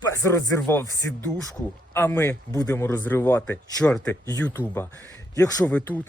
Пес розірвав сідушку, а ми будемо розривати чорти Ютуба. Якщо ви тут,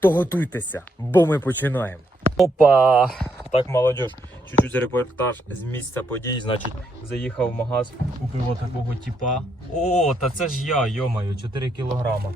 то готуйтеся, бо ми починаємо. Опа! Так, молодь, чуть-чуть репортаж з місця подій. Значить, заїхав в магаз, купив отакого типа. О, та це ж я, йомаю, 4 кілограма.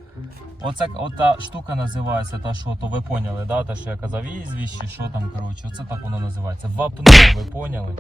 Оце ота штука називається, та що, то ви поняли, да? Та що я казав, ізвіщі, що там, коротше, оце так воно називається. Вапно, ви поняли?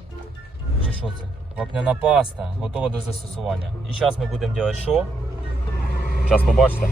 Чи що це? Вапняна паста, готова до застосування. І зараз ми будемо робити що? Зараз побачите.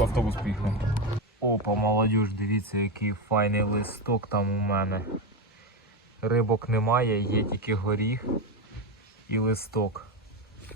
Автобус поїхав. Опа, молодіж, дивіться, який файний листок там у мене. Рибок немає, є тільки горіх і листок.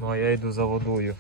Ну а я йду за водою.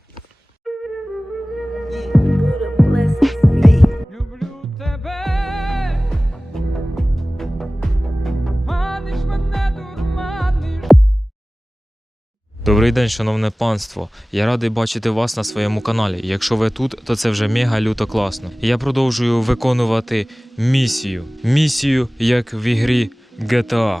Добрий день, шановне панство. Я радий бачити вас на своєму каналі. Якщо ви тут, то це вже мега люто класно. Я продовжую виконувати місію. Місію, як в ігрі GTA.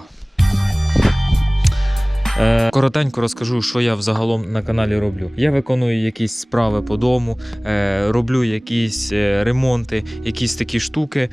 Е, коротенько розкажу, що я взагалом на каналі роблю. Я виконую якісь справи по дому, е, роблю якісь е, ремонти, якісь такі штуки.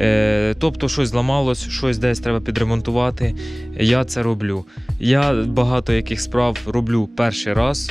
Е, тобто щось зламалось, щось десь треба підремонтувати. Я це роблю. Я багато яких справ роблю перший раз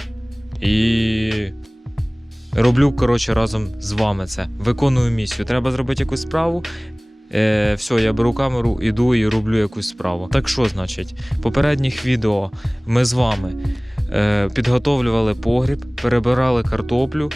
і роблю коротше разом з вами це. Виконую місію. Треба зробити якусь справу. Е, все, я беру камеру, іду і роблю якусь справу. Так що значить, попередніх відео ми з вами е, підготовлювали погріб, перебирали картоплю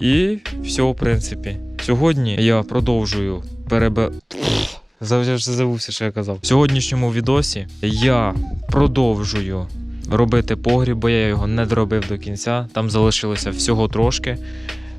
і все, в принципі. Сьогодні я продовжую перебе. Завжди забувся, що я казав. В сьогоднішньому відосі я продовжую робити погріб, бо я його не доробив до кінця. Там залишилося всього трошки.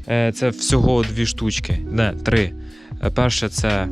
Е, Це всього дві штучки, не три. Е, Перше це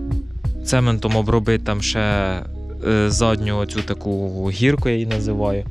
цементом обробити там ще е, задню цю таку гірку, я її називаю,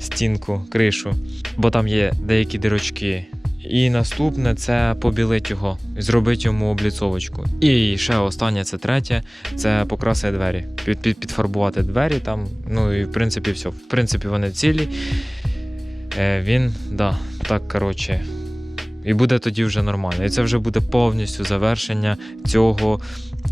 стінку, кришу, бо там є деякі дирочки. І наступне це побілити його, зробити йому обліцовочку. І ще останнє, це третє, це покрасити двері, під, під, підфарбувати двері там. Ну і в принципі все. В принципі, вони цілі. Е, він, да, так, коротше. І буде тоді вже нормально. І це вже буде повністю завершення цього,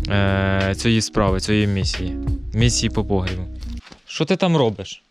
е, цієї справи, цієї місії. Місії по погрібу. Що ти там робиш?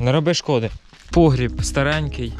Не роби шкоди. Погріб старенький.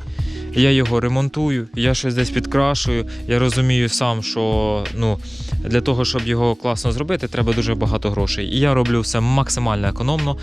Я його ремонтую, я щось десь підкрашую. Я розумію сам, що ну, для того, щоб його класно зробити, треба дуже багато грошей. І я роблю все максимально економно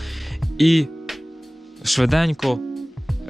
і швиденько,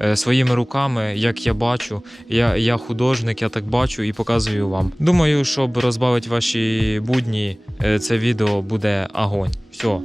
е, своїми руками, як я бачу. Я, я художник, я так бачу і показую вам. Думаю, щоб розбавити ваші будні, е, це відео буде огонь. Все,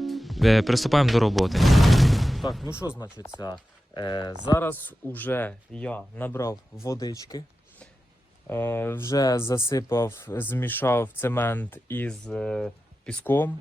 приступаємо до роботи. Так, ну що значить це? Е, зараз уже я набрав водички, е, вже засипав, змішав цемент із е, піском,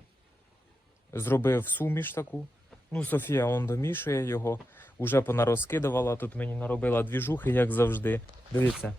зробив суміш таку. Ну, Софія он домішує його, уже понарозкидувала, тут мені наробила двіжухи, як завжди. Дивіться.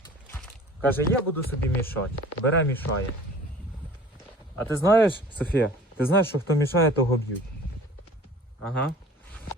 Каже, я буду собі мішати. Бере, мішає. А ти знаєш, Софія, ти знаєш, що хто мішає, того б'ють. Ага.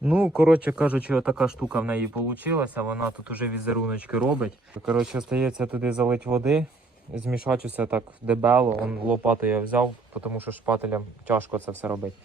Ну, коротше кажучи, така штука в неї вийшла. Вона тут уже візеруночки робить. Коротше, остається туди залить води, змішати все так дебело. Он лопату я взяв, тому що шпателям тяжко це все робити.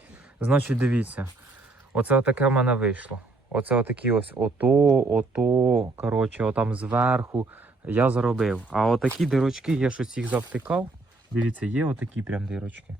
Значить, дивіться, оце таке в мене вийшло. Оце отакі ось ото, ото, коротше, отам зверху. Я заробив. А отакі дирочки, я щось їх завтикав. Дивіться, є отакі прям дирочки.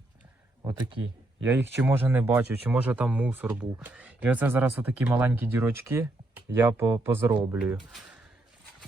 Отакі. Я їх чи може не бачу, чи може там мусор був. І оце зараз отакі маленькі дірочки я по- позроблюю.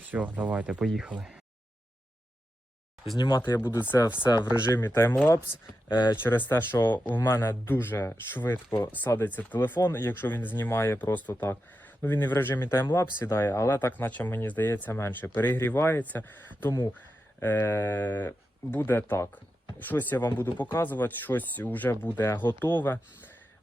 Все, давайте, поїхали. Знімати я буду це все в режимі таймлапс е, через те, що в мене дуже швидко садиться телефон, якщо він знімає просто так. Ну він і в режимі таймлапс сідає, але так, наче мені здається, менше. Перегрівається. Тому е, буде так. Щось я вам буду показувати, щось вже буде готове.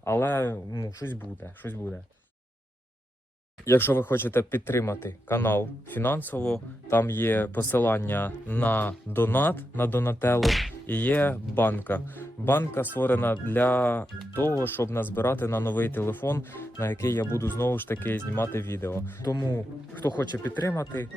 Але ну, щось буде, щось буде. Якщо ви хочете підтримати канал фінансово, там є посилання на донат на Донателло, і є банка. Банка створена для того, щоб назбирати на новий телефон, на який я буду знову ж таки знімати відео. Тому хто хоче підтримати,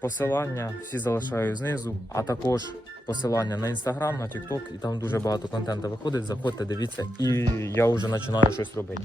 посилання всі залишаю знизу, а також посилання на інстаграм, на тікток, і там дуже багато контенту виходить. Заходьте, дивіться, і я вже починаю щось робити.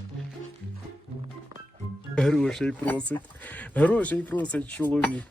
Грошей просить. Грошей просить чоловік.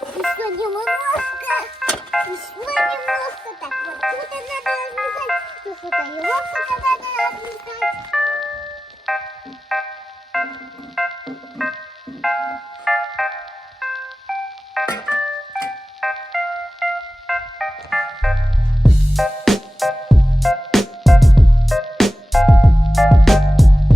Еще немножко, еще немножко так вот. Тут надо размешать, тут это надо размешать.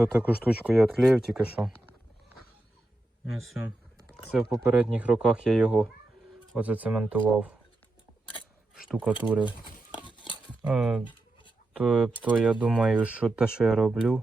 Ось таку штучку я відклеїв тільки що. Ось. Це в попередніх роках я його оцементував, штукатурив. Е, То, то я думаю, що те, що я роблю,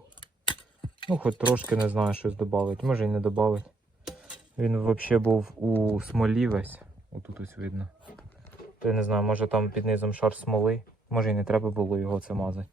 ну хоч трошки не знаю, щось додавить, може і не додавить. Він взагалі був у смолі весь. Отут ось видно. То я не знаю, може там під низом шар смоли. Може і не треба було його це мазати.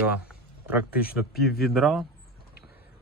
Я практично пів відра.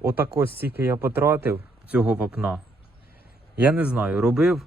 Отак ось стільки я потратив цього вапна. Я не знаю, робив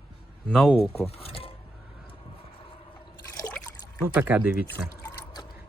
на око. Ну, таке дивіться.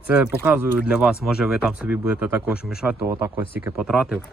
Це показую для вас, може ви там собі будете також мішати, то отак ось стільки потратив.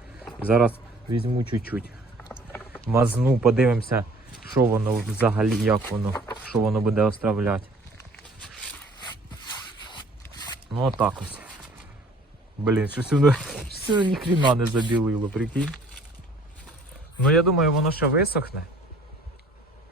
І зараз візьму чуть-чуть. Мазну, подивимося, що воно взагалі, як воно, що воно буде оставляти. Ну отак ось. Блін, щось воно, щось воно ніхрена не забілило, прикинь. Ну я думаю, воно ще висохне.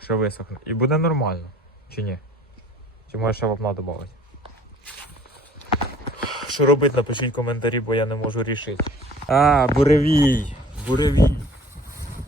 Ще висохне. І буде нормально. Чи ні? Чи може ще вапна додати? Що робити, напишіть коментарі, бо я не можу рішити. А, буревій! Буревій.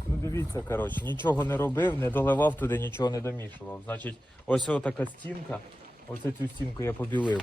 Ну дивіться, коротше, нічого не робив, не доливав туди, нічого не домішував. Значить, ось така стінка. Оце цю стінку я побілив.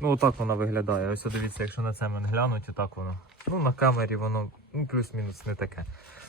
Ну, отак вона виглядає. Ось дивіться, якщо на цемент глянуть, отак воно. Ну, на камері воно ну, плюс-мінус не таке.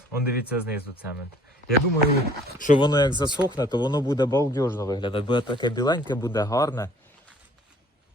Он дивіться знизу цемент. Я думаю, що воно як засохне, то воно буде балдежно виглядати. Буде таке біленьке, буде гарне.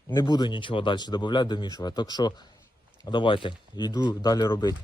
Не буду нічого далі додавати, домішувати. Так що давайте, йду далі робити.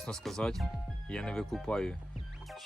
Чесно сказати, я не викупаю,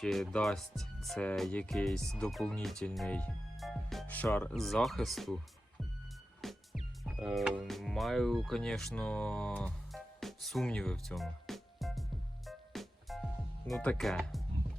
чи дасть це якийсь доповнительний шар захисту. Е, маю, звісно, сумніви в цьому. Ну таке.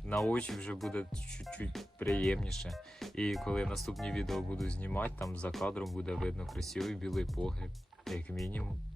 На очі вже буде чуть-чуть приємніше. І коли наступні відео буду знімати, там за кадром буде видно красивий білий погріб, як мінімум.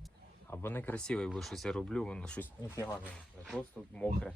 Або некрасивий, бо щось я роблю, воно щось ніфіга не, не просто мокре.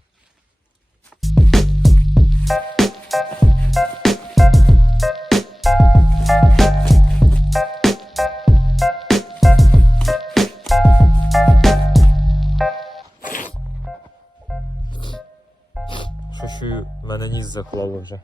Що мене ніс заклало вже.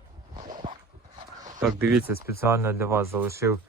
Так, дивіться, спеціально для вас залишив.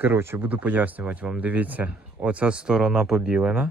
Коротше, буду пояснювати вам. Дивіться, оця сторона побілена.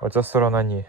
Оця сторона ні.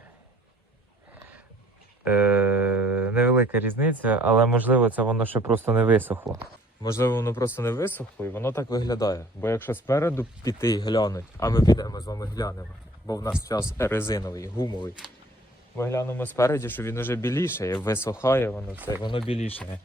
Е, невелика різниця, але можливо це воно ще просто не висохло. Можливо, воно просто не висохло і воно так виглядає. Бо якщо спереду піти і глянуть, а ми підемо з вами глянемо, бо в нас час резиновий, гумовий. Ми глянемо спереді, що він уже білішає, висохає воно все, воно білішає.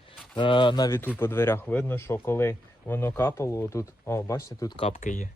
Навіть тут по дверях видно, що коли воно капало, тут. О, бачите, тут капки є.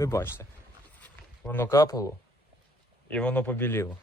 Не бачите. Воно капало і воно побіліло.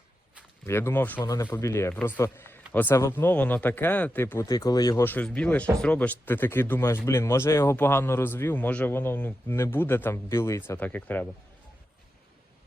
Я думав, що воно не побіліє. Просто оце вапно, воно таке, типу, ти коли його щось біле, щось робиш, ти такий думаєш, блін, може я його погано розвів, може воно ну, не буде там білитися так, як треба.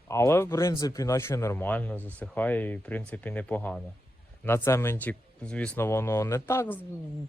Але, в принципі, наче нормально, засихає і, в принципі, непогано. На цементі, звісно, воно не так,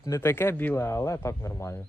не таке біле, але так нормально.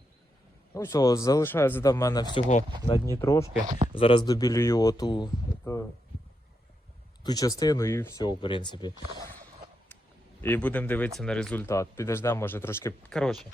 Ну все, залишається там в мене всього на дні трошки. Зараз добілюю оту, оту ту частину і все, в принципі. І будемо дивитися на результат. Підождемо, може трошки. Коротше.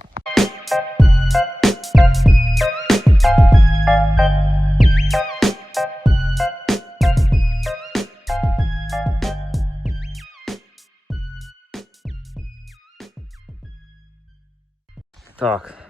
Так.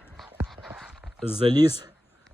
Заліз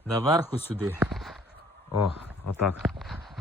наверху сюди. О, отак.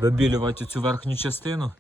Добілювати цю верхню частину.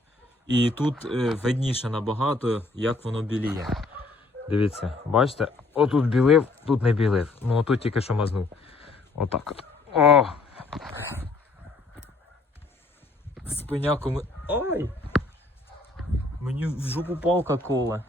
І тут е, видніше набагато, як воно біліє. Дивіться, бачите? Отут білив, тут не білив. Ну отут тільки що мазнув. Отак. от. О! Спиняку. Ай! Мені в жопу палка коле.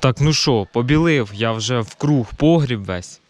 Так, ну що, побілив я вже в круг погріб весь.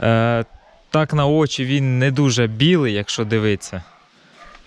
Е, так на очі він не дуже білий, якщо дивитися.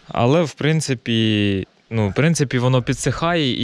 Але в принципі, ну, в принципі, воно підсихає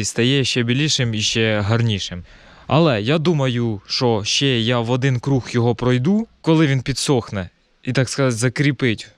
і стає ще білішим і ще гарнішим. Але я думаю, що ще я в один круг його пройду, коли він підсохне, і так сказати, закріпить.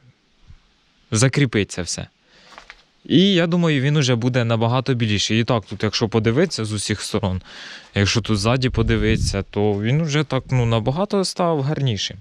Закріпиться все. І я думаю, він уже буде набагато більший. І так, тут, якщо подивитися з усіх сторон, якщо тут ззаді подивитися, то він вже так ну, набагато став гарнішим.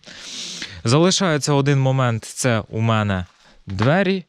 Залишається один момент: це у мене двері.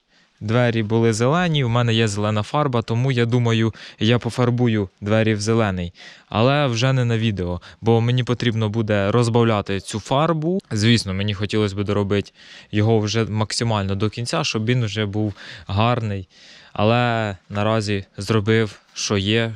Двері були зелені, у мене є зелена фарба, тому я думаю, я пофарбую двері в зелений. Але вже не на відео, бо мені потрібно буде розбавляти цю фарбу. Звісно, мені хотілося б доробити його вже максимально до кінця, щоб він вже був гарний. Але наразі зробив, що є,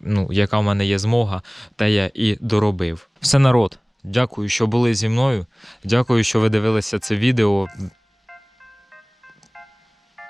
ну, яка в мене є змога, те я і доробив. Все народ. Дякую, що були зі мною. Дякую, що ви дивилися це відео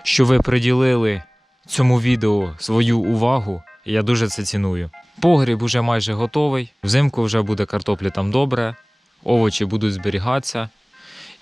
що ви приділили цьому відео свою увагу. Я дуже це ціную. Погріб уже майже готовий. Взимку вже буде картоплі там добре, овочі будуть зберігатися.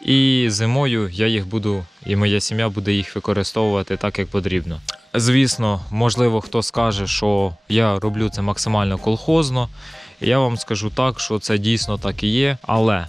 І зимою я їх буду, і моя сім'я буде їх використовувати так, як потрібно. Звісно, можливо, хто скаже, що я роблю це максимально колхозно. Я вам скажу так, що це дійсно так і є. Але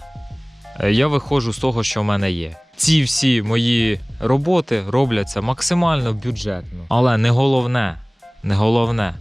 е, я виходжу з того, що в мене є. Ці всі мої роботи робляться максимально бюджетно. Але не головне, не головне,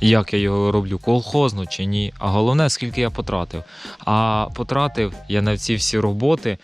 як я його роблю, колхозно чи ні. А головне, скільки я потратив. А потратив я на ці всі роботи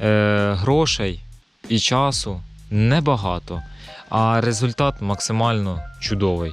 е, грошей і часу небагато. А результат максимально чудовий.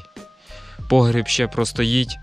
Погріб ще простоїть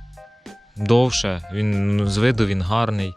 довше, він ну, з виду він гарний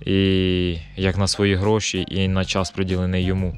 і як на свої гроші, і на час приділений йому.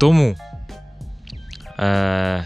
Тому е,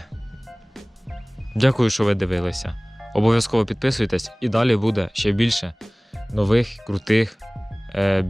дякую, що ви дивилися. Обов'язково підписуйтесь і далі буде ще більше нових крутих е,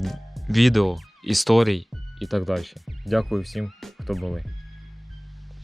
відео, історій і так далі. Дякую всім, хто були.